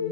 De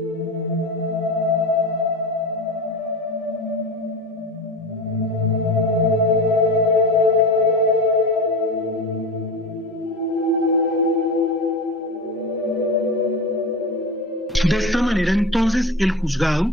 esta manera entonces el juzgado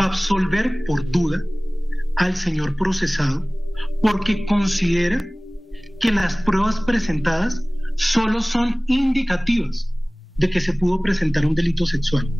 va a absolver por duda al señor procesado porque considera que las pruebas presentadas solo son indicativas de que se pudo presentar un delito sexual.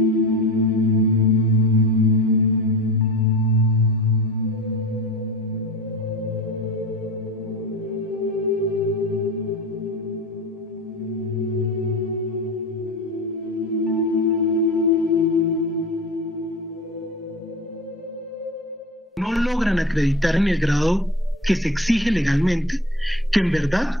Logran acreditar en el grado que se exige legalmente que en verdad,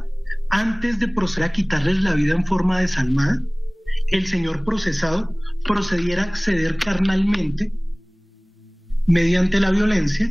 antes de proceder a quitarles la vida en forma desalmada, el señor procesado procediera a acceder carnalmente, mediante la violencia,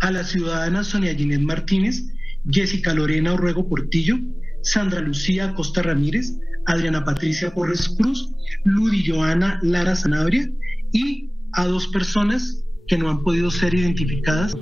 a las ciudadanas Sonia Ginés Martínez, Jessica Lorena Orruego Portillo, Sandra Lucía Costa Ramírez, Adriana Patricia Porres Cruz, Ludi Joana Lara Sanabria y a dos personas que no han podido ser identificadas.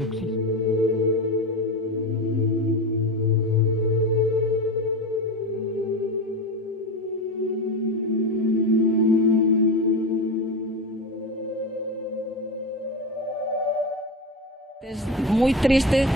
Es muy triste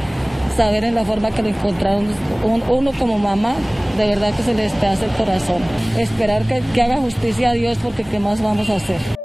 saber en la forma que lo encontraron uno como mamá, de verdad que se le hace el corazón. Esperar que haga justicia a Dios porque qué más vamos a hacer.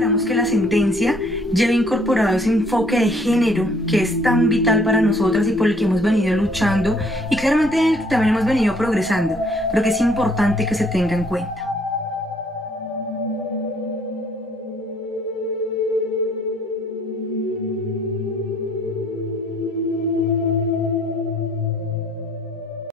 Esperamos que la sentencia lleve incorporado ese enfoque de género que es tan vital para nosotras y por el que hemos venido luchando y claramente en el que también hemos venido progresando, pero que es importante que se tenga en cuenta.